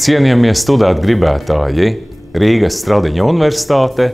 Cienījamie studēt gribētāji, Rīgas Stradiņa universitāte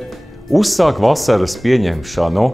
uzsāk vasaras pieņemšanu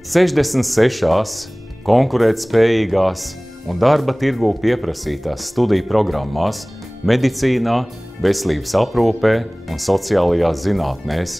66 konkurētspējīgās un darba tirgū pieprasītās studiju programmās medicīnā, veselības aprūpē un sociālajās zinātnēs.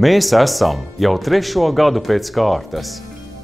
Mēs esam jau trešo gadu pēc kārtas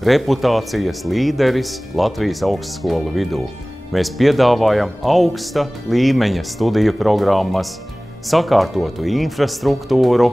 reputācijas līderis Latvijas augstskolu vidū. Mēs piedāvājam augsta līmeņa studiju programmas, sakārtotu infrastruktūru,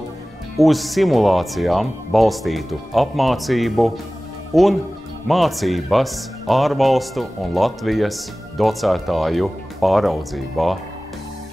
uz simulācijām balstītu apmācību un mācības ārvalstu un Latvijas docētāju pāraudzībā.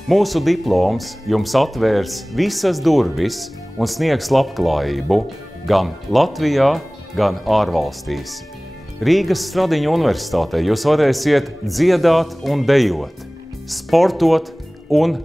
Mūsu diploms jums atvērs visas durvis un sniegs labklājību gan Latvijā, gan ārvalstīs. Rīgas Stradiņa universitātē jūs varēsiet dziedāt un dejot, sportot un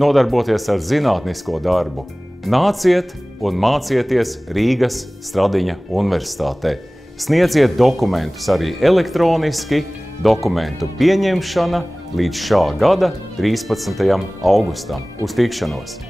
nodarboties ar zinātnisko darbu. Nāciet un mācieties Rīgas Stradiņa universitātē. Sniedziet dokumentus arī elektroniski, dokumentu pieņemšana līdz šā gada 13. augustam. Uz tikšanos!